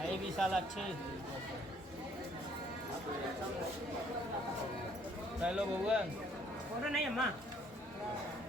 ये अच्छे। हेलो भगवान फ़ोटो नहीं अम्मा।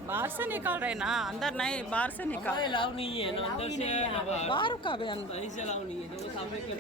बाहर से निकाल रहे ना अंदर नहीं बाहर से निकाल। अलाउ नहीं है ना अंदर से बाहर। बाहर का भी अंदर। से अलाउ नहीं है देखो सामने के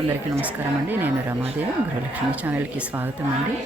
అందరికీ నమస్కారం అండి. నేను రమాదేవి గృహలక్ష్మి ఛానల్కి స్వాగతం అండి.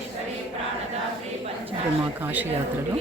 మా కాశీ యాత్రలో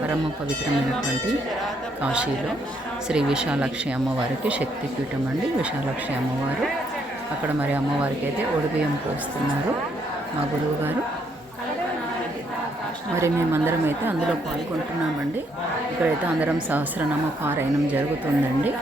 పరమ పవిత్రమైనటువంటి కాశీలో శ్రీ విశాలాక్షి అమ్మవారికి శక్తిపీఠం అండి. విశాలాక్షి అమ్మవారు అక్కడ మరి అమ్మవారికి అయితే ఒడిబియ్యం పోస్తున్నారు మా గురువు గారు. మరి మేమందరం అయితే అందులో పాల్గొంటున్నామండి. ఇక్కడైతే అందరం సహస్రనామ పారాయణం జరుగుతుందండి.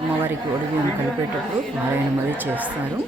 అమ్మవారికి ఒడిబియ్యం కలిపేటప్పుడు నారాయణ అది చేస్తారు.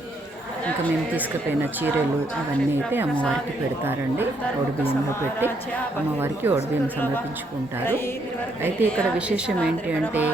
ఇంకా మేము తీసుకుపోయిన చీరలు అవన్నీ అయితే అమ్మవారికి పెడతారండి. ఒడిబియ్యంలో పెట్టి అమ్మవారికి ఒడిబియ్యం సమర్పించుకుంటారు. అయితే ఇక్కడ విశేషం ఏంటి అంటే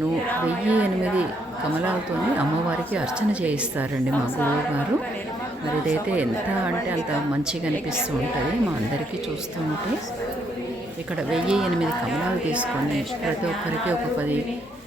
నువ్వు వెయ్యి ఎనిమిది కమలాలతో అమ్మవారికి అర్చన చేయిస్తారండి మా గురువు గారు మరి ఇదైతే ఎంత అంటే అంత మంచిగా అనిపిస్తూ ఉంటుంది మా అందరికీ చూస్తూ ఉంటే. ఇక్కడ వెయ్యి ఎనిమిది కమలాలు తీసుకొని ప్రతి ఒక్కరికి ఒక పది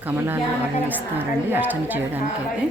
కమలాలు అవి ఇస్తారండి అర్చన చేయడానికైతే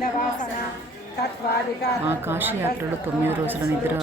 మా కాశీ యాత్రలో తొమ్మిది రోజుల నిద్ర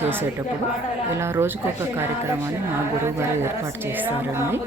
చేసేటప్పుడు ఇలా రోజుకొక కార్యక్రమాన్ని మా గురువు గారు ఏర్పాటు చేస్తారండి.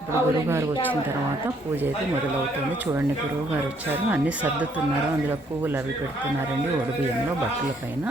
ఇప్పుడు గురువుగారు వచ్చిన తర్వాత పూజ అయితే మొదలవుతుంది. చూడండి గురువుగారు వచ్చారు. అన్ని సర్దుతున్నారు. అందులో పువ్వులు అవి పెడుతున్నారండి. ఒడిబియ్యంలో బట్టల పైన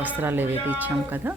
వస్త్రాలు ఏవైతే ఇచ్చాం కదా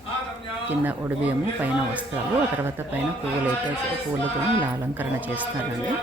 కింద ఒడిబియ్యము పైన వస్త్రాలు ఆ తర్వాత పైన పువ్వులు అయితే పువ్వులతో ఇలా అలంకరణ చేస్తారండి.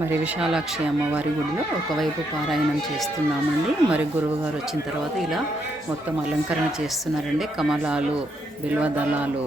మరి విశాలాక్షి అమ్మవారి గుడిలో ఒకవైపు పారాయణం చేస్తున్నామండి. మరి గురువుగారు వచ్చిన తర్వాత ఇలా మొత్తం అలంకరణ చేస్తున్నారండి. కమలాలు బిల్వ దళాలు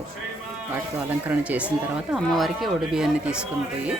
వాటితో అలంకరణ చేసిన తర్వాత అమ్మవారికి ఒడిబియ్యాన్ని తీసుకుని పోయి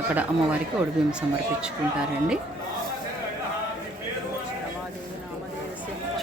అక్కడ అమ్మవారికి ఒడిబియ్యం సమర్పించుకుంటారండి.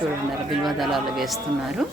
చూడండి అలా దళాలు వేస్తున్నారు.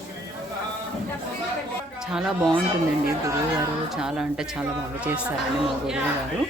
చాలా బాగుంటుందండి గురువు గారు. చాలా అంటే చాలా బాగా చేస్తారండి మా గురువు గారు.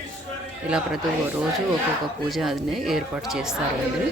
ఇలా ప్రతి రోజు ఒక్కొక్క పూజ అది ఏర్పాటు చేస్తారండి.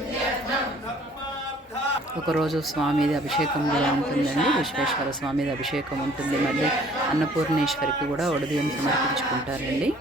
ఒకరోజు స్వామిది అభిషేకంగా ఉంటుందండి. విశ్వేశ్వర స్వామిది అభిషేకం ఉంటుంది. మళ్ళీ అన్నపూర్ణేశ్వరికి కూడా ఒడిబియ్యం సమర్పించుకుంటారండి.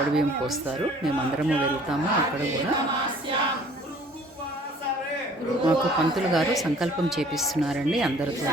ఒడిబియ్యం పోస్తారు. మేమందరము వెళ్తాము. అక్కడ కూడా మాకు పంతులు గారు సంకల్పం చేపిస్తున్నారండి అందరితో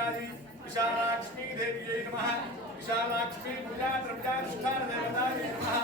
सर्वदत्तात्मिकाजी विशालाक्ष्मी देव्यै नमः विशालाक्ष्मी पूजा द्रव्यानुष्ठान देवतायै नमः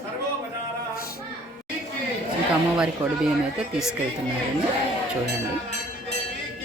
सर्वोपचाराः ఇంకా అమ్మవారి కొడిబియ్యం అయితే తీసుకెళ్తున్నారండి చూడండి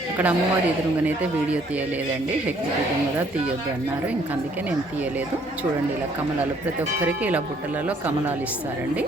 అక్కడ అమ్మవారి ఎదురుగానైతే వీడియో తీయలేదండి శక్తిపీఠం కదా తీయొద్దు అన్నారు ఇంకా అందుకే నేను తీయలేదు చూడండి ఇలా కమలాలు ప్రతి ఒక్కరికి ఇలా బుట్టలలో కమలాలు ఇస్తారండి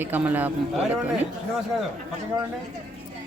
ఈ కమల పూలతోని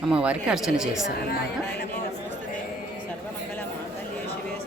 అమ్మవారికి అర్చన చేస్తారన్నమాట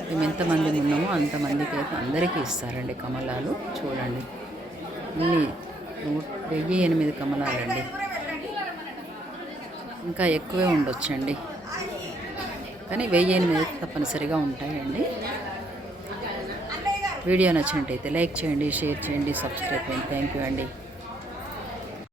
మేము ఎంతమంది ఉన్నామో అంతమందికి అయితే అందరికీ ఇస్తారండి కమలాలు. చూడండి. అన్ని వెయ్యి ఎనిమిది కమలాలండి. ఇంకా ఎక్కువే ఉండొచ్చండి. కానీ వెయ్యి ఎనిమిది తప్పనిసరిగా ఉంటాయండి. వీడియో నచ్చినట్టయితే లైక్ చేయండి షేర్ చేయండి సబ్స్క్రైబ్ చేయండి. థ్యాంక్ యూ అండి.